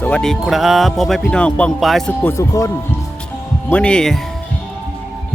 สวัสดีครับพ่อแม่พี่น้องป้องปายสุขุสุคนเมื่อนี้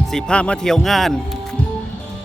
สีผ้ามาเที่ยวงาน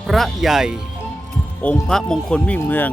พระใหญ่ องค์พระมงคลมิ่งเมือง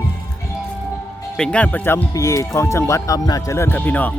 เป็นงานประจำปีของจังหวัดอำนาจเจริญครับพี่น้อง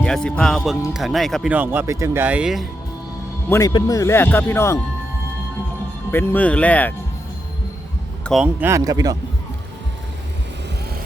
เดี๋ยวสิพาเบิ่งข้างในครับพี่น้องว่าเป็นจังไดเมื่อนี้เป็นมือแรกครับพี่น้อง เป็นมือแรกของงานครับพี่น้อง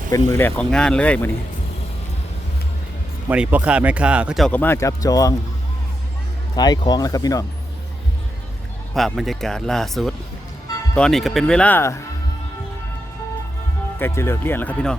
เป็นมือแรกของงานเลยมื่อนี้ มื่อนี้พ่อค้าแม่ค้าเขาเจ้าก็มาจับจองขายของแล้วครับพี่น้องภาพบรรยากาศล่าสุด ตอนนี้ก็เป็นเวลาใกล้จะเลิกเรียนแล้วครับพี่น้อง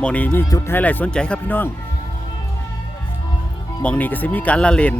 มองนี้มีจุดไฮไลท์สนใจครับพี่น้องมองนี้ก็จะมีการละเล่น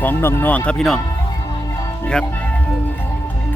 ของน้องๆครับพี่น้องนะครับ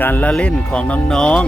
การละเล่นของน้อง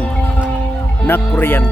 ๆนักเรียน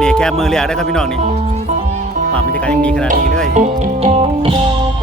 นี่แค่มือเรียกได้ครับพี่น้องนี่ภาพบรรยากาศยังดีขนาดนี้เลย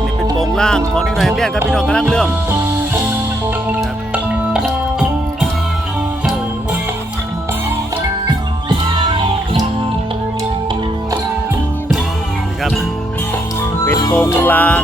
นี่เป็นโปรงล่างของเด็กน้อยเรียนครับพี่น้องกำลังเริ่มครับนี่ครับ เป็นโปรงล่าง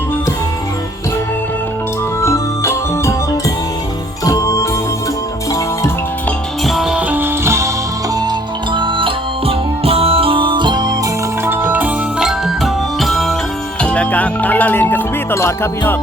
ละการการละเล่นก็จะมีตลอดครับพี่น้อง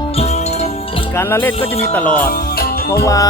การละเล่นก็จะมีตลอด เพราะว่า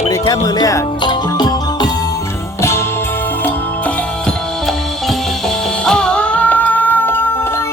ไม่ได้แค่มือแรกโอ้ย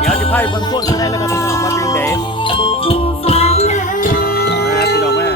เดี๋ยวจะพายบนต้นกันได้แล้วครับพี่น้องว่าเป็นไงมาพี่น้องมา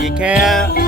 อีกแค่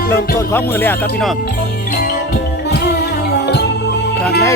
เริ่มต้นของมือแรกครับพี่น้อง ทาง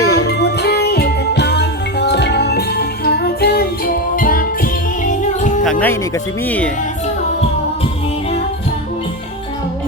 ให้ทางในนี่ก็สิมี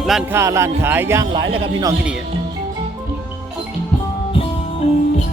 ร้านค้าร้านขายย่างหลายแล้วครับพี่น้องที่นี่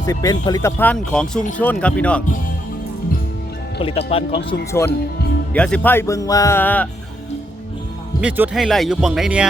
สิเป็นผลิตภัณฑ์ของชุมชนครับพี่น้อง ผลิตภัณฑ์ของชุมชน เดี๋ยวสิพายเบิ่งว่า มีจุดให้ไล่อยู่บ่องไหนเนี่ย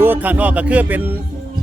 อยู่ข้างนอกก็คือเป็น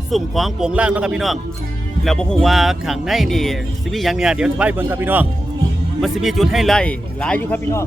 สุ่มของโป่งล่างเนาะครับพี่น้อง แล้วบ่ฮู้ว่าข้างในนี่สิมีหยังเนี่ยเดี๋ยวสิพายเบิ่งครับพี่น้อง มันสิมีจุดให้ไล่หลายอยู่ครับพี่น้อง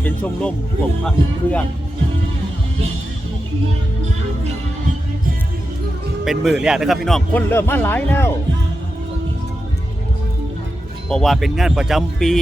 เป็นชมรมพวกพระเครื่องเป็นมือแรกนะครับพี่น้องคนเริ่มมาหลายแล้วเพราะว่าเป็นงานประจำปี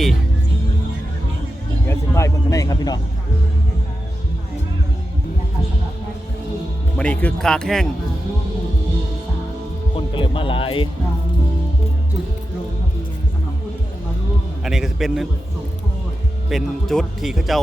เดี๋ยวสิพายเบิ่งข้างในครับพี่น้อง วันนี้คือคาแข้งคนก็เริ่มมาหลาย อันนี้ก็จะเป็นเป็นจุดที่เขาเจ้า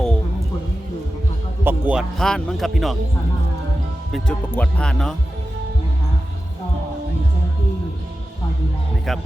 ประกวดผ่านมั้งครับพี่น้อง เป็นจุดประกวดผ่านเนาะนี่ครับ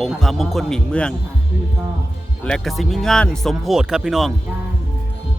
องค์พระมงคลหมิ่งเมือง และกสิมีงานสมโพธครับพี่น้อง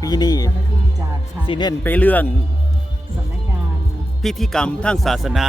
ปีนี้สิเน้นไปเรื่องพิธีกรรมทางศาสนา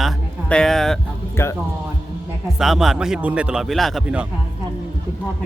แต่ก็สามารถมาเฮ็ดบุญได้ตลอดเวลาครับพี่น้อง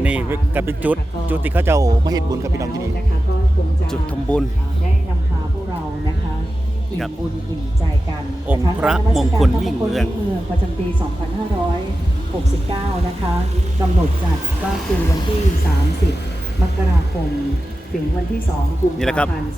นี่ก็เป็นจุดจุดที่เขาเจ้ามาเฮ็ดบุญครับพี่น้องที่นี่จุดทำบุญได้นำพาพวกเรานะคะอิ่ครับมบุญอิ่มใจกันองค์พระมงคลมิ่งเมืองพระมคลมิ่งเมืองประจำปี 2569 นะคะกำหนดจัดก็คือวันที่ 30 มกราคม ถึงวันที่2กุมนี่แหละครับภาพันธ์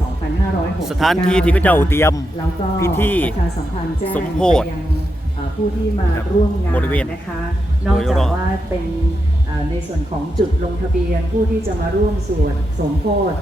2569สถานที่ที่เขาเจ้าเตรียมแล้วก็พิธีประชาสัมพันธ์แจ้งสมโภช ไปยังเอ่อผู้ที่มาครับร่วมงานบริเวณนะคะ นอกโดยจากรอบ ว่าเป็นเอ่อในส่วนของจุดลงทะเบียนผู้ที่จะมาร่วมสวดสมโพธิ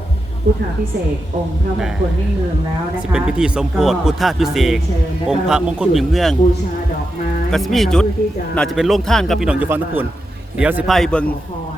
พุทธาพิเศษกองค์พระมงคลมิ่งเมืองแล้วนะคะ สิเป็นพิธีสมโภชพุทธาพิเศษกเชิญนคองค์พระมงคลมิ่งเมือง บูชาดอกไม้ก็สิมีจุด น่าจะเป็นโรงท่านครับพี่น้องอยู่ฝั่งตะปุ่นเดี๋ยวสิพาไปเบิ่งขอพรอง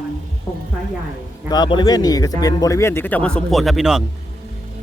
ก็บริเวณนี้ก็จะเป็นบริเวณที่เขาเจ้ามาสมโพธิครับพี่น้อง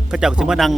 เขาเจ้าก็สิมานั่ง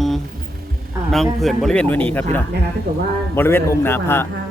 อ่านั่งเพื่อนบริเวณนี้ครับพี่น้องนะคะถ้าเกิดว่าบริเวณองค์หน้าพระทา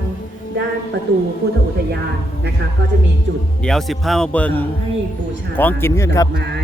งด้านประตูพุทธอุทยานนะคะก็จะมีจุด เดี๋ยวสิพามาเบิ่งให้บูชาของกินเงินครับดอกไม้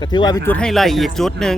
ก็ถือว่าเป็นจุดให้ไล่อีกจุดหนึ่ง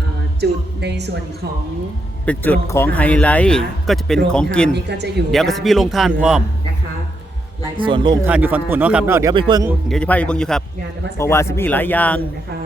เอ่อจุดในส่วนของเป็นจุดของไฮไลท์ก็จะเป็นของกินโรงทาก็จะอยู่เดี๋ยวก็จะมีโรงทานพร้อม ส่วนโรงทานอยู่ฝั่งปุ่นเนาะครับเนาะเดี๋ยวไปเบิ่งเดี๋ยวจะพาไปเบิ่งอยู่ครับงนนมัสกเพราะว่าสิมีหลายอย่างนะคะ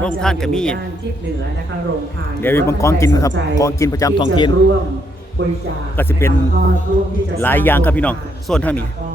โรงทานก็มีเรจะอยู่ด้านทิศเหนือนะคะโรงทานเดี๋ยวมีบางของกินครับของกินประจำท้องถิ่นที่จะร่วมบริจาคก็สิเป็นก็ร่วมที่จะหลายอย่างครับพี่น้องส่วนทางนี้ก็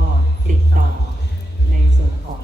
ติดต่อในส่วนของ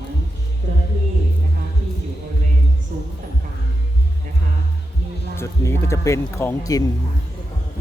เจ้าหน้าที่นะคะที่อยู่บริเวณซุ้มต่างๆนะคะมีร้าจุดนี้ก็จะเป็นของกิน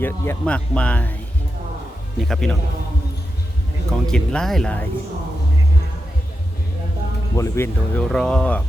เยอะแยะมากมายนี่ครับพี่น้อง ของกินหลายหลายบริเวณโดยรอบ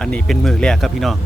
อันนี้เป็นมือแรกครับพี่น้อง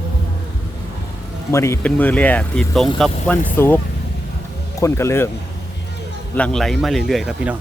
มื่อนี้เป็นมือแรกที่ตรงกับวันศุกร์คนก็เริ่มหลั่งไหลมาเรื่อยๆครับพี่น้อง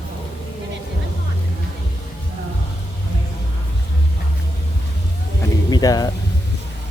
อันนี้มีแต่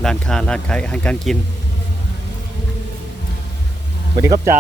ร้านค้าร้านขายอาหารการกิน สวัสดีครับจ่า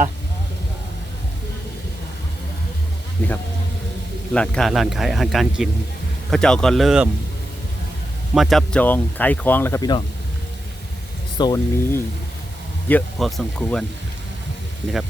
นี่ครับร้านค้าร้านขายอาหารการกิน เขาเจ้าก็เริ่ม มาจับจองขายของแล้วครับพี่น้อง โซนนี้เยอะพอสมควรนี่ครับ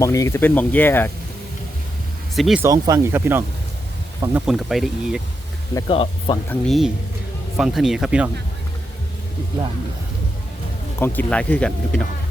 มองนี้ก็จะเป็นมองแยกสิมีสองฝั่งอีกครับพี่น้องฝั่งน้ำพุนก็ไปได้อีก แล้วก็ฝั่งทางนี้ฝั่งทางนี้ครับพี่น้องอีกร้านของกินหลายคือกันครับพี่น้อง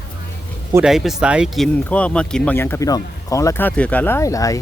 ผู้ใดไปสายกินก็มากินบางอย่างครับพี่น้อง ของราคาถือกันหลายหลาย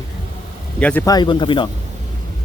เดี๋ยวสิพาไปเบิ่งครับพี่น้อง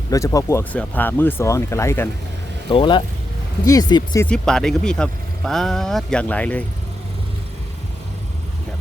โดยเฉพาะพวกเสื้อผ้ามือสองนี่ก็ไล่กัน โตละ20 40บาทเองก็มีครับปาดอย่างหลายเลยครับ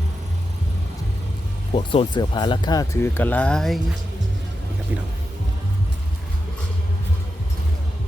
พวกโซนเสื้อผ้าราคาถือกันหลายครับพี่น้อง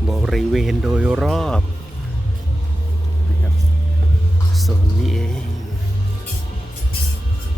บริเวณโดยรอบนะครับโซนนี้เอง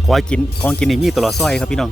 ขอให้กินของกินนี่มีตลอดซอยครับพี่น้อง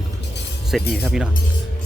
เสร็จนี้ครับพี่น้อง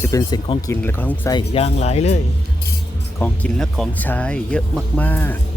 จะเป็นเสิ่งของกินและของใส่ย่างหลายเลย ของกินและของใช้เยอะมากๆ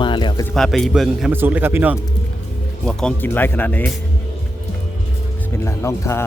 มาแล้วก็จะพาไปเบิงให้มันสุดเลยครับพี่น้องว่าของกินหลายขนาดไหนเป็นร้านรองเท้า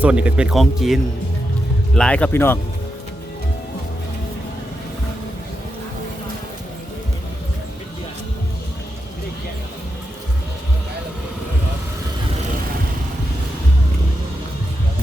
ส่วนนี้ก็จะเป็นของกินหลายครับพี่น้อง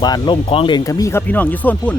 บ้านล่มของเลนก็มีครับพี่น้องอยู่ส่วนพุ่น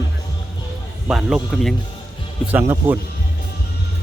บ้านล่มก็มียังอยู่สังกะพุ่น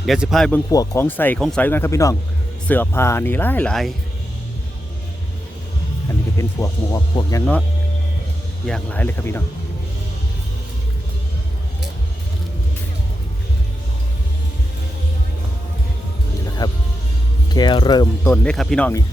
เดี๋ยวจะพายเบิ่งพวกของใส่ของใส่กันครับพี่น้อง เสื้อผ้านี่หลายหลายอันนี้ก็เป็นพวกหมวกพวกยังเนาะอย่างหลายเลยครับพี่น้องนี่แหละครับ แค่เริ่มต้นได้ครับพี่น้องนี่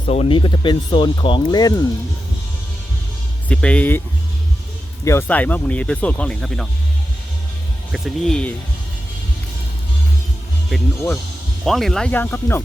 โซนนี้ก็จะเป็นโซนของเล่น สิไปเดี่ยวใส่มาพวกนี้เป็นส่วนของเหลงครับพี่น้องก็จะมีเป็นโอ้ยของเหลนหลายอย่างครับพี่น้อง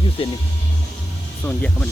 อยูเซนนี่โซนแยกมัน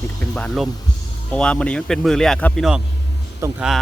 นี่ก็เป็นบานลม เพราะว่ามันนี้มันเป็นมือแรกครับพี่น้องต้องทา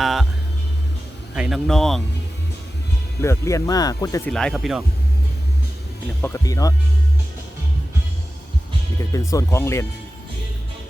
ให้น้องๆเลือกเรียนมากคนจะสิหลายครับพี่น้องเป็นเรื่องปกติเนาะนี่ก็เป็นโซนของเลน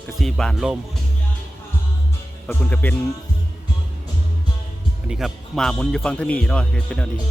ก็สีบานลม บางคนก็เป็น อันนี้ครับหมาหมุนอยู่ฟังทางนี้เนาะเฮ็ดเป็นอันนี้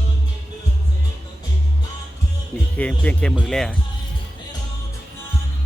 นี่เพลงเพียงแค่มือแรก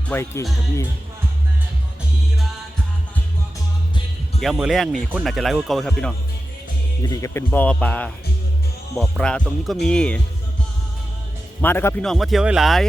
ไวกิ่งครับพี่เดี๋ยวมือแรกนี่คนอาจจะไลฟ์กว่าเกาครับพี่น้องยู่นี่ก็เป็นบ่อปลาบ่อปลาตรงนี้ก็มี มานะครับพี่น้องมาเที่ยวหลาย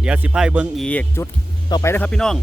เดี๋ยวสิพายเบิ่งอีกจุดต่อไปนะครับพี่น้อง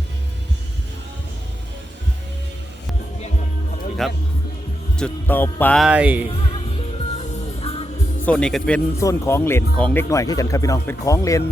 ครับ จุดต่อไปโซนนี้ก็จะเป็นโซนของเล่นของเด็กหน่อยคือกันครับพี่น้องเป็นของเล่น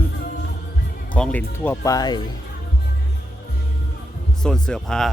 ของเล่นทั่วไปโซนเสื้อผ้า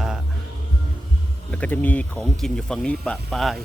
แล้วก็จะมีของกินอยู่ฝั่งนี้ปะปาย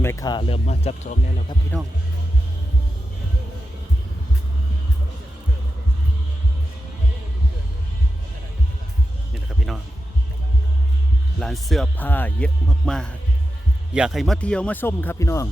แม่ค้าเริ่มมาจับจองแล้วครับพี่น้อง ร้านเสื้อผ้าเยอะมากๆ อยากให้มาเที่ยวมาชมครับพี่น้อง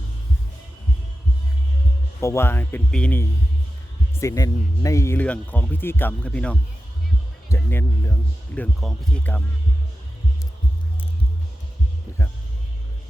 เพราะว่าเป็นปีนี้สิเน้นในเรื่องของพิธีกรรมครับพี่น้อง จะเน้นเรื่องเรื่องของพิธีกรรมนี่ครับ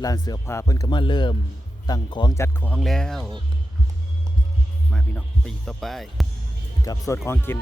ร้านเสื้อผ้าเพิ่นก็มาเริ่มตั้งของจัดของแล้ว มาพี่น้องไปอีกต่อไป กับส่วนของกิน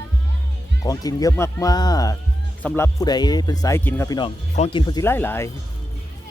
ของกินเยอะมากๆ สำหรับผู้ใดเป็นสายกินครับพี่น้อง ของกินเพิ่นสิหลาย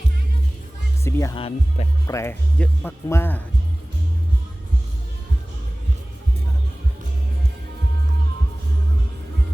ๆสิมีอาหารแปลกๆเยอะมากๆ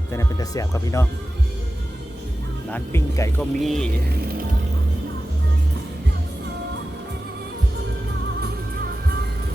แต่นั่นเป็นแต่แซ่บครับพี่น้องร้านปิ้งไก่ก็มี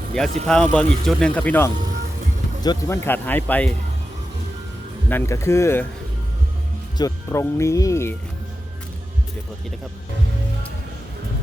เดี๋ยวสิพามาเบิงอีกจุดหนึ่งครับพี่น้อง จุดที่มันขาดหายไป นั่นก็คือ จุดตรงนี้ เดี๋ยวโทษทีนะครับ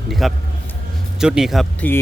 นี่ครับ จุดนี้ครับที่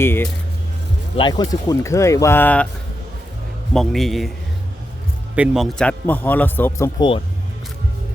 หลายคนสิคุ้นเคยว่ามองนี้เป็นมองจัดมหรสพสมโพธิ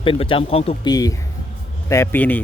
เป็นประจำของทุกปี แต่ปีนี้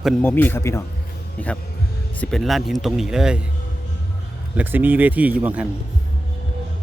เพิ่นโมมี่ครับพี่น้องนี่ครับ สิเป็นล้านหินตรงนี้เลยแล้วก็สิมีเวทีอยู่บางหัน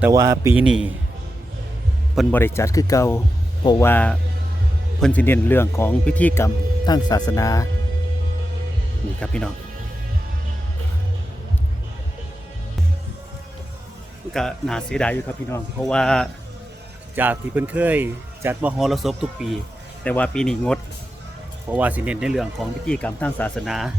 แต่ว่าปีนี้เพิ่นบริจัดคือเก่าเพราะว่า เพิ่นสิเน้นเรื่องของพิธีกรรมทางศาสนานี่ครับพี่น้องก็น่าเสียดายอยู่ครับพี่น้อง เพราะว่าจากที่เพิ่นเคย จัดมหรสพทุกปี แต่ว่าปีนี้งด เพราะว่าสิเน้นในเรื่องของพิธีกรรมทางศาสนา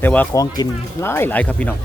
แต่ว่าของกินหลายหลายครับพี่น้อง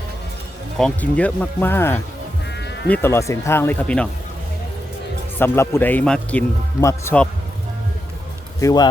ของกินเยอะมากๆ มีตลอดเส้นทางเลยครับพี่น้องสำหรับผู้ใดมากินมักชอบถือว่า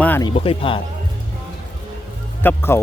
มานี่บ่เคยพลาดกับเขา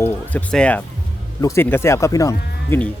แซ่บๆลูกศิลก็แซ่บครับพี่น้องอยู่นี่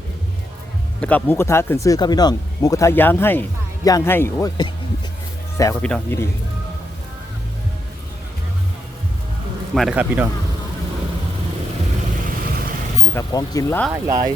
แล้วก็หมูกระทะขึ้นซื้อครับพี่น้องหมูกระทะย่างให้ย่างให้โอ้ยแสบครับพี่น้องนี่ดีมาเลยครับพี่น้องนี่ครับของกินหลายหลาย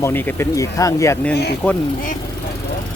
มองนี้ก็เป็นอีกข้างแยกหนึ่งที่คน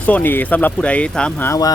โซนนี้สำหรับผู้ใดถามหาว่า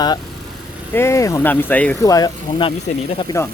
เอ๊ห้องน้ำมีใสก็คือว่าห้องน้ำมีเสนี้นะครับพี่น้อง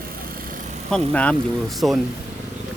ห้องน้ำอยู่โซน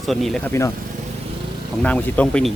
โซนนี้เลยครับพี่น้องห้องน้ำก็ที่ตรงไปหนี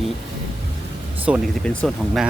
โซนนี้ก็จะเป็นโซนของน้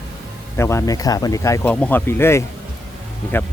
ำแต่ว่าแม่ค้าเพิ่นได้ขายของมหอดปีเลยนี่ครับ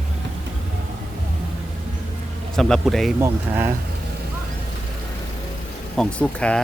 สำหรับผู้ใดมองหาห้องสุขา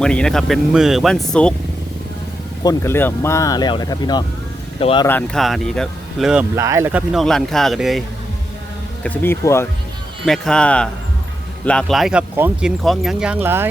วันนี้นะครับเป็นมือวันศุกร์คนก็เริ่มมาแล้วนะครับพี่น้องแต่ว่าร้านค้านี่ก็เริ่มหลายแล้วครับพี่น้องร้านค้าก็เลยก็จะมีพวกแม่ค้าหลากหลายครับของกินของยังย่างหลาย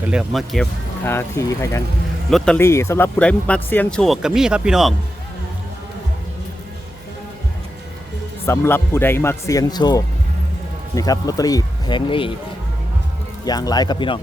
ก็เริ่มมาเก็บคาทีค่าหยังลอตเตอรี่สำหรับผู้ใดมักเสี่ยงโชคก็มีครับพี่น้องสำหรับผู้ใดมักเสี่ยงโชค นี่ครับลอตเตอรี่แผงนี้อย่างหลายครับพี่น้อง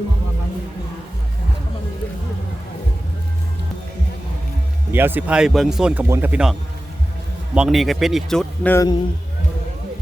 เดี๋ยวสิพายเบิงโซนขบวนครับพี่น้อง มองนี่ก็เป็นอีกจุดหนึ่ง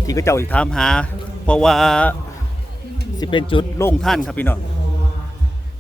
ที่ก็เจ้าอีกถามหา เพราะว่าสิเป็นจุดโล่งท่านครับพี่น้อง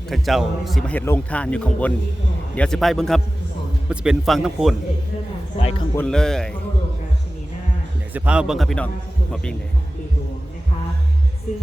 ข้าเจ้าสิมาเห็ดโรงท่านอยู่ข้างบน เดี๋ยวสิไปเบิงครับมันจะเป็นฟังน้ำพุนไปข้างบนเลย เดี๋ยวสิพามาเบิงครับพี่น้องมาปิ้งเลย ซึ่ง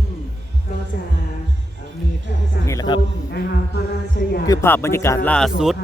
ก็จะเอ่อมีพระอาจารย์นี่แหละครับต้นนะคะพระราชยาคือภาพบรรยากาศล่าสุด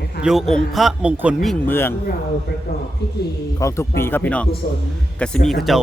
นะคะอยู่องค์พระมงคลมิ่งเมืองเราประกอบพิธีของทุกปีครับพี่น้องกุศลกสิมีเขาเจ้า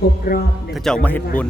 ครบรอบหนึ่งเขาเจ้ามาเฮ็ดบุญ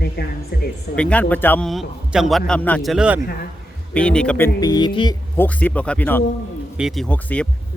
ในการเสด็จสวรรคตเป็นงานประจำจังหวัดอำนาจเจริญนะคะปีนี้ก็เป็นปีที่ 60แล้วครับพี่น้องช่วงปีที่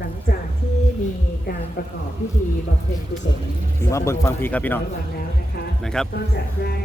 หลังจากที่มีการประกอบพิธีบำเพ็ญกุศลถือว่าเบิ่งฟังพี่ครับพี่น้องร้ยวั นแล้วนะคะนะครับก็จะได้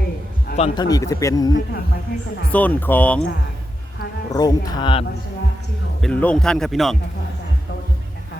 เอ่อฟังทางนี้ก็จะเป็นพระธรรมเทศนาโซนของจากพะชโรงทานวชิระชิโ60เป็นโรงท่านครับพี่น้องพระอาจารย์ต้นนะคะ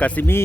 ก็กสิมี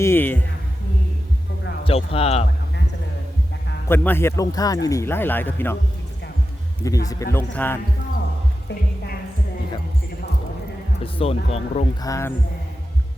ที่พวกรเจ้าภาพจังหวัดอำนาจเจริญนะคะเพิ่นมาเฮ็ดโรงท่านอยู่นี่หลายๆครับพี่น้องกิจกรรมอยู่นี่สิเป็นโรงทานก็เป็นการแสดงนี่ครับศิลปะวัฒนธรรมเป็นโซนของโรงทาน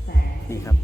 แสงนี่ครับ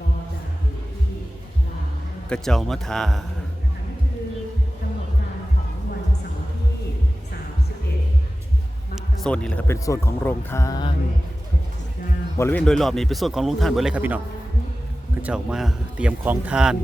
ก็จะอยู่ที่ลานกระเจ้ามาทา โซนนี้แหละครับเป็นโซนของโรงทานบริเวณโดยรอบนี้เป็นโซนของโรงทานหมดเลยครับพี่น้องกระเจ้ามาเตรียมของทาน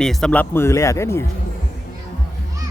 นี่สำหรับมือแรกเด้นี่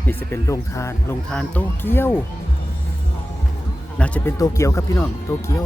นี่จะเป็นโรงทานโรงทานโตเกียวน่าจะเป็นโตเกียวครับพี่น้องโตเกียว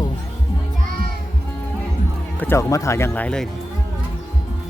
กระเจ้าก็มาถ่ายอย่างไรเลย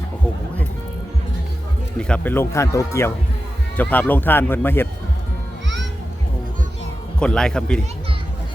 โอ้โหนี่ครับเป็นโรงท่านโตเกียวจ้าภาพโรงท่านเพิ่นมาเฮ็ดคนหลายครับพี่นี่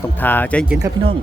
ต้องทาใจเย็นครับพี่น้อง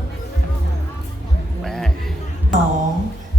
แหม สอง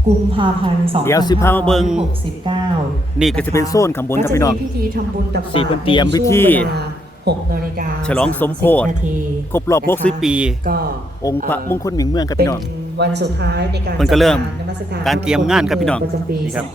กุมภาพันธ์สองเดี๋ยวสิพามาเบิ่งหกสิบเก้านี่ก็จะเป็นโซนข้างบนครับพี่น้องก็จะมีพิธีทำบุญตักบาตรสี่เพิ่นเตรียมพิธีในช่วงเวลาหกนาฬิกาฉลองสมโพธิ30นาทีครบรอบนะคะ60ปี ก็องค์พระมงคลหมิ่งเมืองครับเป็พี่นน้อง วันสุดท้ายในการเพิ่นก็เริ่มจัดนมัสการเตรียมงานครับพี่น้องประจำปีนี่ครับ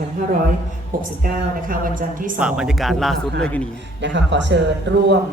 2569 นะคะ วันจันทร์ที่สองภาพบรรยากาศล่าสุดเลยอยู่นี่ นะคะขอเชิญร่วม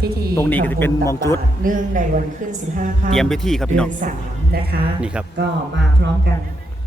พิธีตรงนี้ก็จะเป็นมองจุดเนื่องในวันขึ้น 15ค่ำเตรียมพิธีครับพี่น้องเดืสามนะคะนี่ครับก็มาพร้อมกัน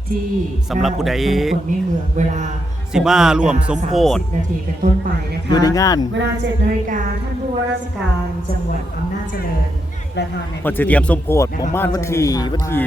ที่สำหรับผู้ใดน้าองค์พระคนมีเมืองเวลาสิมาร่วมสมโพธิ30นาทีเป็นต้นไปนะคะอยู่ในงานเวลา7นาฬิกาท่านผู้ว่าราชการจังหวัดอำนาจเจริญประธานในเพิ่นสิเตรียมสมโพธิประมาณวันที่วันที่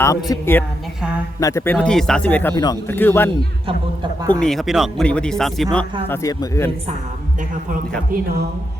31นะคะน่าจะเป็นวันที่ 31 ครับพี่น้อง ก็คือวันทำบุญตักบาตพรุ่งนี้ครับพี่น้องมื้อนี้วันที่ 30 เนาะ31มื้ออื่นดืสามนะคะพร้อมนี่ครักับบพี่น้องเอ่อ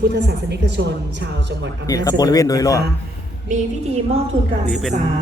พุทธศาสนิกชน ชาวจังหวัดอำนี่นาจครับเจริญบริเวณโดยรอบนะคะมีพิธีมอบทุนการนี่ศึเป็กนษา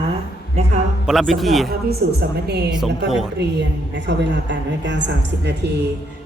นะคะประลัมพิธีสำหรับพระพิสุสามเณรสมแล้วโพก็ธินักเรียนนะคะเวลา8นาฬิกา30 นาที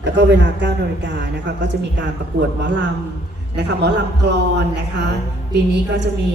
แล้วก็เวลา9นาฬิกานะคะก็จะมีการประกวดหมอลำนะคะหมอลำกรอนนะคะปีนี้ก็จะมี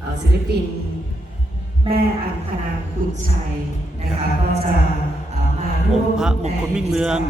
เอ่อศิลปินแม่อังคณาคุณชัยนะคะก็จะเอ่อมาร่วองค์พระมงคลมิ่งเมือง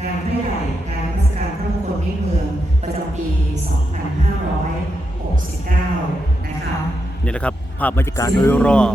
งานพระใหญ่การนมัสการพระมงคลมิ่งเมืองประจำปี 2569 นะคะนี่แหละครับ ภาพบรรยากาศโดยรอบ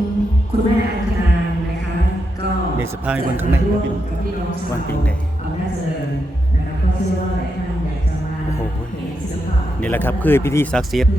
คุณแม่อังคณานะคะก็เดี๋ยวสิพาไปเบิ่งข้างในครับพี่น้องกับพี่น้องชาววันปีใดอำนาจเจริญนะคะก็เชื่อว่าหลายท่านอยากจะมาโอ้โหเห็นศิลปะนี่แหละครับคือพิธีศักดิ์สิทธิ์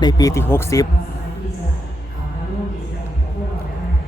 ในปีที่ 60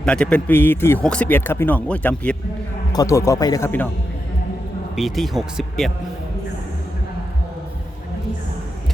น่าจะเป็นปีที่ 61 ครับพี่น้อง โอ้ยจำผิด ขอโทษขออภัยด้วยครับพี่น้อง ปีที่ 61ที่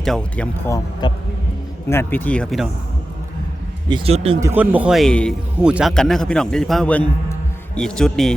เจ้าเตรียมพร้อมกับงานพิธีครับพี่น้อง อีกจุดหนึ่งที่คนบ่ค่อยหูจักกันนะครับพี่น้องเดี๋ยวจะพามาเบิ่งอีกจุดนี้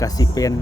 ก็สิเป็น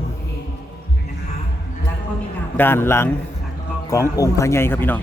ด้านหลังขององค์พระใหญ่ครับพี่น้อง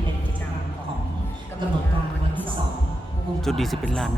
จุดนี้สิเป็นลาน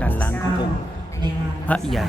ด้านหลังขององค์พระใหญ่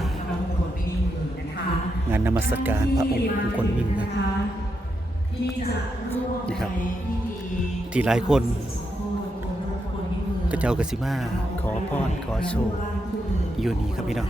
งานนมัสการพระองค์มงคลมิ่งนะนะคะที่จะร่วมนี่ครับในพิธี ที่หลายคนก็เจ้ากสิมาขอพรขอโชคอยู่นี่ครับพี่น้อง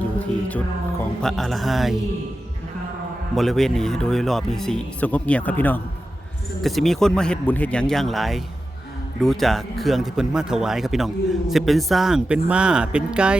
อยู่ที่จุดของพระอรหันต์บริเวณนี้โดยรอบนี้สิสงบเงียบครับพี่น้องกสิมีคนมาเฮ็ดบุญเฮ็ดหยังย่างหลาย ดูจากเครื่องที่เพิ่นมาถวายครับพี่น้องสิเป็นสร้างเป็นม้าเป็นไก่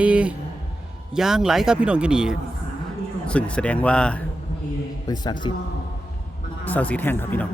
ย่างหลายครับพี่น้องอยู่นี่ซึ่งแสดงว่าเป็นศักดิ์สิทธิ์ศักดิ์สิทธิ์แห่งครับพี่น้อง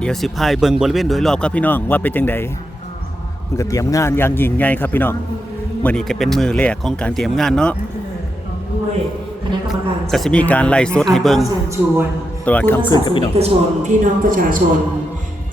เดี๋ยวสิพายเบิ่งบริเวณโดยรอบครับพี่น้องว่าเป็นจังไดมันก็เตรียมงานอย่างยิ่งใหญ่ครับพี่น้องมื้อนี้ก็เป็นมื้อแรกของการเตรียมงานเนาะด้วยคณะกรรมการก็สิมีการไล่สดให้เบิ่งนะคะก็เชิญชวนตลอดค่ำคืนครับพี่น้องผู้ศาสนิกชนพี่น้องประชาชน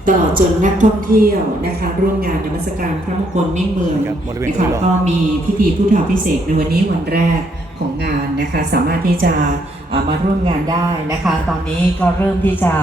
ตลอดจนนักท่องเที่ยวนะคะร่วมงานนมัสการพระมงคลมิ่งเมืองครับบริเวณนะโดคะยรอบก็มีพิธีพุทธาพิเศษกในวันนี้วันแรกของงานนะคะ สามารถที่จะเอ่อ มาร่วมงานได้นะคะ ตอนนี้ก็เริ่มที่จะ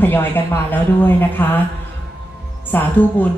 ทยอยกันมาแล้วด้วยนะคะ สาธุบุญ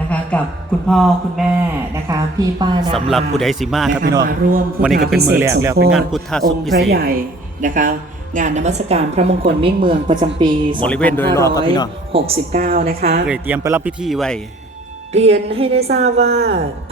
นะคะกับคุณพ่อคุณแม่นะคะพี่ป้านาอาสำหรับผู้ใดสิมาครับพี่น้องะะร่วมวันนี้ก็เป็นมื้อแรกแล้วเป็นงานพุทธาสอมงค์พิพเศระษใหญ่นะคะงานนมัสการพระมงคลมิ่งเมืองประจำปีบริเวณโดยรอบครับพี่น้อง69 นะคะเลยเตรียมไปรับพิธีไว้ เรียนให้ได้ทราบว่า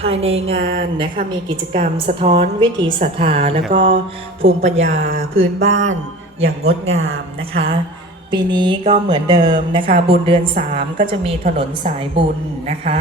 ภายในงานนะคะมีกิจกรรมสะท้อนวิถีศรัทธาแล้วก็ภูมิปัญญาพื้นบ้านอย่างงดงามนะคะ ปีนี้ก็เหมือนเดิมนะคะ บุญเดือน 3 ก็จะมีถนนสายบุญนะคะ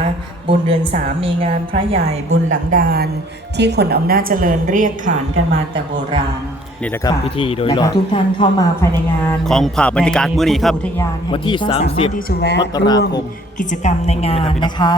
บุญเดือน 3 มีงานพระใหญ่บุญหลังดาน ที่คนอำนาจเจริญเรียกขานกันมาแต่โบราณ นี่แหละครับค่ะพิธีโดยนะรอคะบทุกท่านเข้ามาภายในงานของภาพบรรยากาศมื้อนี้ครับใพุทธอุทยานแห่งวันที่ก็สามารถที่จะแวะมกราคมวกิจกรรมในงานนะคะ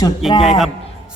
จุดยิ่งใหญ่ครับ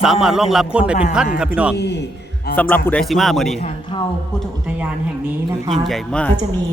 สามารถรองรับคนได้เป็นพันครับพี่น้องที่เอ่อสำหรับผู้ใดสิมามื้อนี้ทางเข้าพุทธอุทยานแห่งนี้นะคะยิ่งใหญ่มากก็จะมี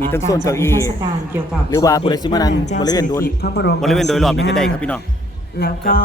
มีทั้งโซนเก้าอี้รจัดนิทรรศการเกี่ยวกับหรือว่าผู้ใดสิมานั่งสมบริเวณโดนด็จพระบรมบริเวณโดยรอบนี้ก็ได้ครับพี่น้องแล้วก็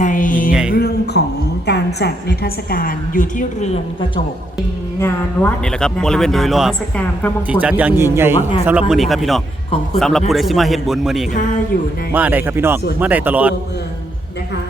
ในยิ่งใหญ่เรื่องของการจัดนิทรรศการอยู่ที่เรือนกระจกเป็นงานวัดนี่แหละครับะบริเวณโดยรอบงานนมัสการพระมงคลที่จัดอย่างยิ่งใหญ่รือว่างานสำหรับมื้อนี้ครับพี่น้องของคนสำหรับผู้ใดสิมาเฮ็ดบุญมื้อนี้ครับถ้าอยู่ในมาได้ครับพี่น้องส่วนมาได้ตลอดตัวเมืองนะคะ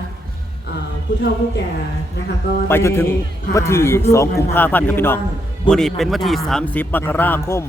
เอ่อผู้เฒ่าผู้แก่นะคะก็ไปจนถึงได้วันที่พาลูก2ๆกุมภาพันธ์ครับพี่น้องเรียกว่ามื้อนี้เป็นวันที่บุญนำดาล30 มกราคม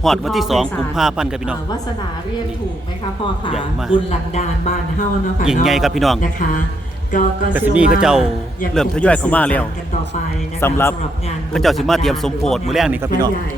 เอ่อฮอดวันที่คุณพ่2กุมภาพันธ์ครับพี่น้องเวาสนาเรียกถูกไหมคะพ่อขาใหญ่มากบุญหลังดานบ้านเฮาเนาะค่ะยิ่งใหญ่ครับพี่น้องนะคะก็ก็แต่สิเชื่อมีว่าเขาเจ้ายังเริ่มทยอยเข้ามาแล้วกันต่อไปนะคะสำหรับงานบุญเขาเจ้าสิมาเตรียมสมโพธิมื้อแรกนี่ครับพี่น้องใหญ่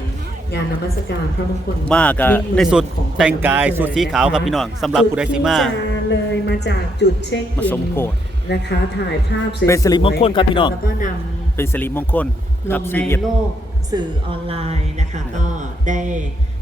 งานนมัสการพระมงคลมากะในสุดแต่งกายสุดสีขาวครับพี่น้องสำหรับผู้ใดสิมาจุดที่จะเลยมาจากจุดเช็คอินมาสมโพธินะคะถ่ายภาพสวยๆเป็นสิริมงคลครับพี่น้องแล้วก็นำเป็นสิริมงคลลกับงในซีเอฟโลก สื่อออนไลน์นะคะครับก็ได้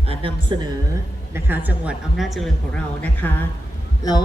เอ่อนำเสนอนะคะจังหวัดอำนาจเจริญของเรานะคะ แล้ว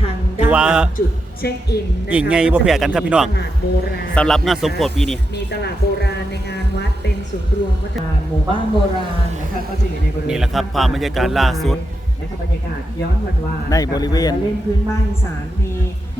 ทางด้านหลังจุดเช็คอินนะคะยิ่งใหญ่บ่แพ้กันครับพี่น้องตลาดโบราณสำหรับงานสมโพธิปีนี้มีตลาดโบราณในงานวัดเป็นศูนย์รวมวัฒนธรรมหมู่บ้านโบราณนะคะก็จะอยู่ในบริเวณนี่แหละครับภาพบรรยากาศล่าสุด นะคะบรรยากาศย้อนวันวานในบริเวณเล่นพื้นบ้านอีสานมี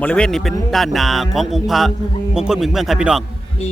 บริเวณนี้เป็นด้านหน้าขององค์พระมงคลเมืองเมืองครับพี่น้อง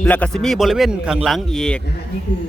แล้วก็สิมีบริเวณข้างหลังอีกนะคะนี่คือ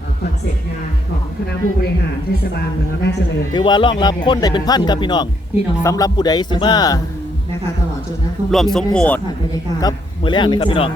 เอ่อคอนเซ็ปต์งานของคณะผู้บริหารเทศบาลเมืองอำนาจเจริญถือว่ารองรับคนได้เป็นพันครับพี่น้องพี่น้องสำหรับผู้ใดสิมา นะคะตลอดจนนักท่องเที่ยวร่วมสมโพธิครับมื้อแรกนี่ครับพี่น้อง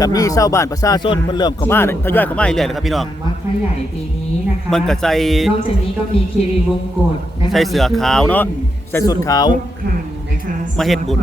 กับมีชาวบ้านประชาชนเพิ่นเริ่มเข้ามาทยอยเข้ามาเรื่อยๆเลยครับพี่น้องวัดพระใหญ่ปีนี้นะคะมันก็ใส่นอกจากนี้ก็มีคีรีวงกฏนะคะใส่เสื้อขาวเนอะใส่สูทขาวครบครันนะคะมาเฮ็ดบุญ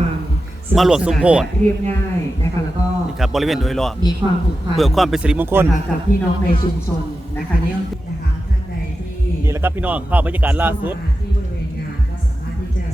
มาร่วมสมโพธิ เรียบง่ายนะคะแล้วก็นี่ครับบริเวณโดยรอบ มีความผูกพัน เพื่อความเป็นสิริมงคล นะคะกับพี่น้องในชุมชนนะคะนี่นะคะท่านใดที่นี่แหละครับพี่น้องภาพบรรยากาศล่าสุดที่บริเวณ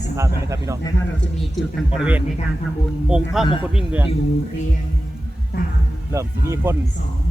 สัมภาพไปเลยครับพี่น้องนะคะเราจะมีจุดต่างบริเวณๆในการทำบุญองค์พระมงคลมิ่งเมืองอยู่เรียงตามเริ่มสิมีคนสอง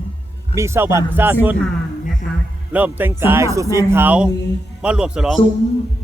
มีชาวบ้านประชาชนเส้ทางนะคะเริ่มแต่งกายสุดสีขาวมารวมฉลองซุ้ม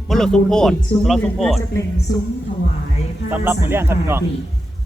มันเหลือซุ้มโพธิซุ้มเราซุ้มโพธิก็จะเป็นซุ้มถวายผ้าสำหรับมื้อแรกครับพี่น้อง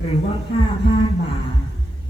หรือว่าผ้าผ้าบ่า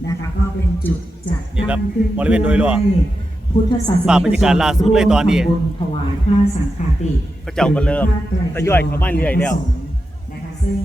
นะคะก็เป็นจุดจัดนี่ครับตั้งขึ้นบริเวณโดยรอบให้พุทธศาสนิกชนภาพบรรยากาศล่าสุดเลยตอนนี้ร่วมทำบุญถวายผ้าสังฆาติ พระเจ้าก็เริ่มทยอยเข้ามาเรื่อยแล้วนะคะซึ่ง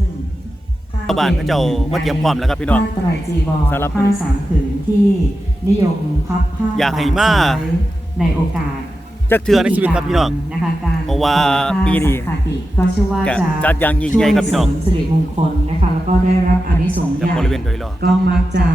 ผ้ชาวบ้านเขาเจ้ามาเตรียมพร้อมแล้วครับพี่น้องผ้าไตรจีวรสำหรับผ้าสามผืนที่นิยมพับผ้าอยากให้มาใช้ในโอกาสจักเทื่อในชีวิตครับพี่น้องนะคะการเพราะว่าปีนี้สังฆาติก็เชื่อว่าจะจะจัดอย่างยิ่งใหญ่ครับพี่น้องช่วยเสริมสิริมงคลนะคะแล้วก็ได้รับอานิสงส์ใหจากญ่บริเวณโดยรอบก็มักจะ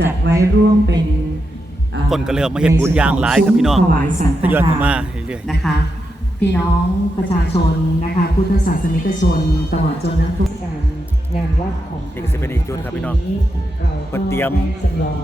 จัดไว้ร่วมเป็นเอ่อคนก็เริ่มมาเฮ็ดบุญอย่างหลายครับพี่น้องถวายสังฆทยอยเข้ามาทนเรื่อยนะคะ พี่น้องประชาชนนะคะพุทธศาสนิกชนตลอดจนนักทุกการงานวัดของนี่ก็สิเป็นอีกจุดครับพี่น้องเราก็เพิ่นเตรียมได้จำลอง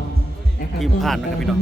นะคะทีมผ่านนะครับพี่น้อง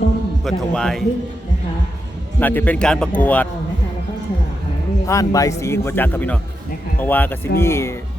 ต้นเพื่อถวายนะคะน่าจะเป็นการประกวดนะคะแล้วก็ฉลากหมายเลขผ่านใบสีกับวัจักรครับพี่น้องนะคะเพราะว่าก็สิมี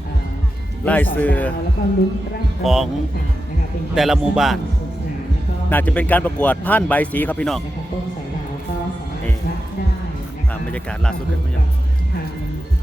เอ่อลายเสือแล้วก็ลุ้นรับของนะคะเป็นแต่ละหมู่บ้านสนุกสนานแล้วก็น่าจะเป็นการประกวดผ่านใบสีครับพี่น้องาพบรรยากาศล่าสุดครับพี่น้องทาง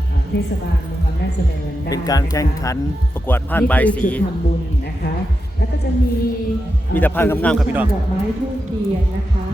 เอ่อเทศบาลเมืองอำนาจเจริญได้เป็นการแข่งขันประกวดผ่านใบสี นี่คือจุดทำบุญนะคะ แล้วก็จะมีมีแต่ผ้างามๆครับพี่น้อง ดอกไม้ทูบเทียนนะคะ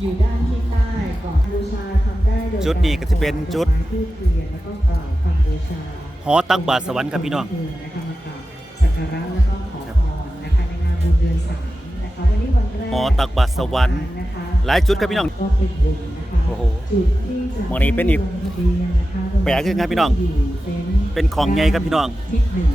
อยู่ด้านที่ใต้ก่อนบูชาทำได้โดยจุดนี้ก็จะเป็นจุดดอกไม้ทูบเทียนแล้วก็กล่าวคำบูชา หอตักบาทสวรรค์ครับพี่น้องนะคะมากราบสักการะแล้วก็ขอพรนะคะในงานบุญเดือนสามนะคะวันนี้วันแรกหอตักบาทสวรรค์นะคะหลายจุดครับพี่น้อง ก็เป็นบุญนะคะ โอ้โหจุดที่จะหม้องนี้เป็นอีกลงทะเบียนนะคะแปลกขึ้นครับพี่น้องยู่ต็นท์เป็นของใหญ่ครับพี่น้องทิศเหนือ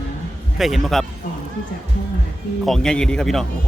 เคยเห็นไหมครับก่อนที่จะเข้ามาที่ของใหญ่อีหลีครับพี่น้อง โอ้โห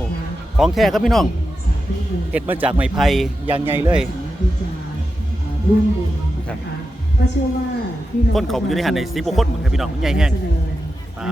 ของแท้ครับพี่น้องสาธุบุญเฮ็ดมาจากไม้ไผ่อย่างใหญ่เลยสามารถที่จะเอ่อร่วมบุญครับนะคะก็เชื่อว่าพี่น้องคนเขาอยู่ในหันในสิบกว่าคนเหมือนกันพี่น้องใหญ่แห้งปา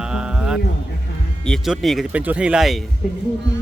ดนะคะอีกจุดนี้ก็จะเป็นจุดให้ไล่เป็นผู้ที่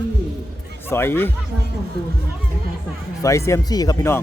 สอยชอบทำบุญนะคะศรัทธาสอยเซียมซี่ครับพี่น้อง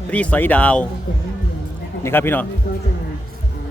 ทำบุญนะคะก็มาที่สอยดาวนี่ครับพี่น้อง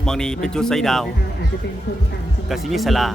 มองนี้เป็นจุดสอยดาวนะคะอาจจะเป็นคนต่างจังหวัดกับสิมิสลา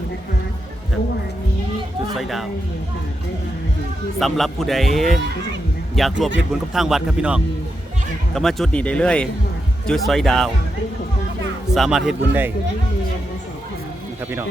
รับเมื่อวานนี้จุดสอยดาวได้มีโอกาสได้มาอยู่ที่สำหรับผู้ใดอยากรวมเฮ็ดบุญกับทางวัดครับพี่น้องก็มาจุดนี้ได้เลย จุดสอยดาว สามารถเฮ็ดบุญได้นี่ครับพี่น้อง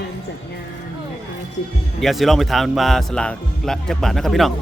เดี๋ยวสิลองไปถามมาสลากละจักบาทนะครับพี่น้อง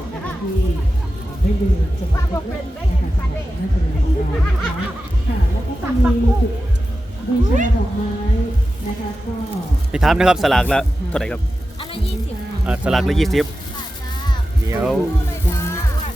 ไม่ดื่มจังหวัดเล็นะคะจังหวัน่าจะมีของเรานะคะค่ะแล้วก็จะมีจุดบูชาดอกไม้นะคะก็ไปถามนะครับสลากละเท่าไหร่ครับอันละยี่สิบค่ะอ่าสลากละ20เดี๋ยว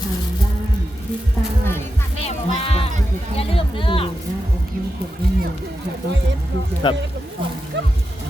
ทางด้านที่ใต้แม่บอกว่าอย่าลืมเด้อหน้าองค์เข้มข้นนิดนึงค่ะก็สามารถที่จะครับ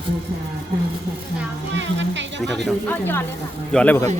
บูชาตามศรัทธานะคะนี่ครับพี่น้องหยอดเลยค่ะหยอดเลยบ่ครับ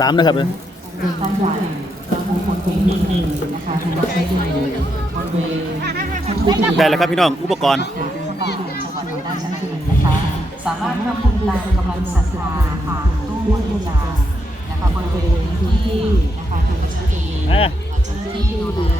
สามนะครับเลยท่านใหญ่พระมงคลเทพนิมิตนะคะถือว่าใช้ดีเลยบริเวณได้แล้วครับพี่น้องอุปกรณ์จังหวัดอุดรธานีนะคะสามารถทำบุญตามกำลังศรัทธาผ่านตู้บริจาคนะคะบริเวณที่นะคะโดยเฉพาะอะเจ้าหน้าที่ดูแล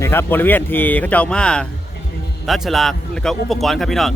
นี่ครับบริเวณที่เขาเจ้ามารัดฉลากแล้วก็อุปกรณ์ครับพี่น้อง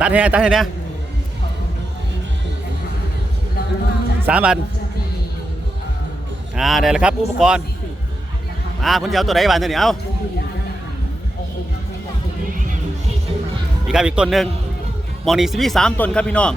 ตัดให้ตัดให้เนี่ย สามอันอ่าได้แล้วครับ อุปกรณ์มาคุณจะเอาตัวไหนบ้างตัวนี้เอาอีกครับอีกต้นหนึ่งมองนี้สิมีสามต้นครับพี่น้อง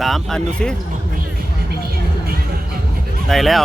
สามอันดูสิได้แล้ว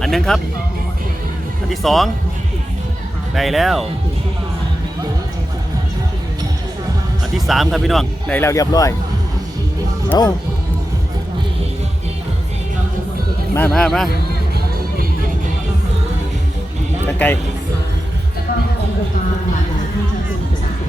อันหนึ่งครับ อันที่สองได้แล้ว อันที่สามครับพี่น้องได้แล้วเรียบร้อย เอา มามามาตะไกล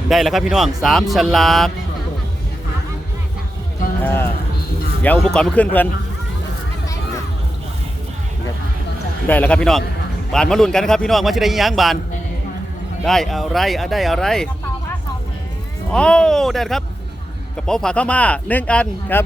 ได้แล้วครับพี่น้องสามฉลากอ่าเดี๋ยวอุปกรณ์มาขึ้นเพื่อนได้แล้วครับพี่น้องบานมาลุ้นกันนะครับพี่น้องว่าจะได้ยังบาน ได้อะไรได้อะไรกระเป๋าผ้าขาวโอ้ได้ครับกระเป๋าผ้าเข้ามาหนึ่งอันครับ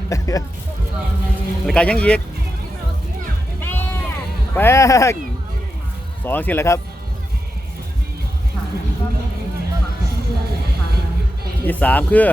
แล้วก็ยังอีก แป้งสองชิ้นแล้วครับที่สามคือ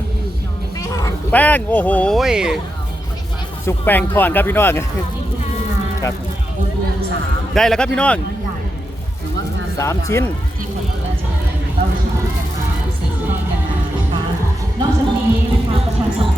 แป้งโอ้โหสุกแป้งทอดครับพี่น้องครับได้แล้วครับพี่น้องสามชิ้น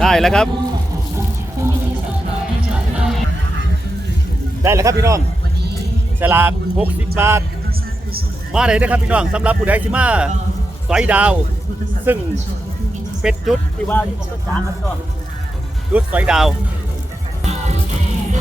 ได้แล้วครับ ได้แล้วครับพี่น้อง สลาก60 บาท มาเลยนะครับพี่น้องสำหรับผู้ใดที่มาสอยดาว ซึ่งเป็นจุดที่ว่าที่ผมต้องการครับพี่น้องจุดสอยดาว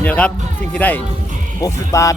เนี่ยครับสิ่งที่ได้60บาท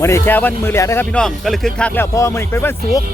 วันนี้แค่วันมือแหลกนะครับพี่น้องก็เลยคึกคักแล้วเพอมันเป็นวันศุกร์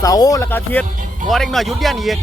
เสาร์แล้วก็อาทิตย์พอเด็กหน่อยหยุดเรียนอีก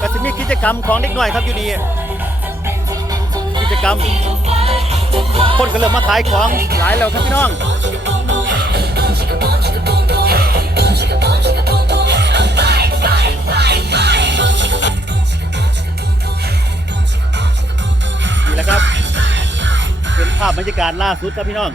ก็จะมีกิจกรรมของเด็กหน่อยครับอยู่นี่กิจกรรม คนก็เริ่มมาขายของหลายแล้วครับพี่น้องนี่แหละครับ เป็นภาพบรรยากาศล่าสุดครับพี่น้อง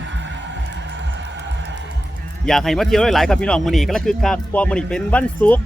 อยากให้มาเที่ยวหลายๆครับพี่น้องมื้อนี้ก็คือการปอมื้อนี้เป็นวันศุกร์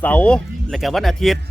เสาร์และก็วันอาทิตย์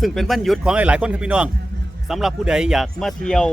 ซึ่งเป็นวันหยุดของหลายๆคนครับพี่น้องสำหรับผู้ใดอยากมาเที่ยว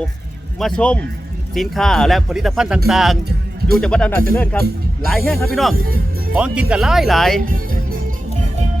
มาชมสินค้าและผลิตภัณฑ์ต่างๆ อยู่จังหวัดอำนาจเจริญครับ หลายแห่งครับพี่น้อง ของกินกันหลายหลาย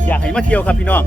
อยากให้มาเที่ยวครับพี่น้อง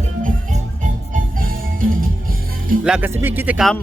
แล้วก็สิมีกิจกรรม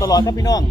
ตลอดครับพี่น้อง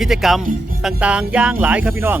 กิจกรรมต่างๆย่างหลายครับพี่น้อง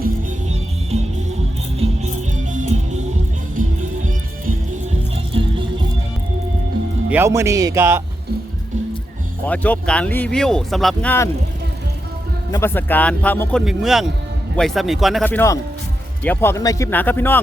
เดี๋ยวมื้อนี้ก็ ขอจบการรีวิวสำหรับงานนมัสการพระมงคลมิ่งเมืองไหว้สำนีก่อนนะครับพี่น้อง เดี๋ยวพอกันใหม่คลิปหนาครับพี่น้อง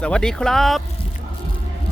สวัสดีครับ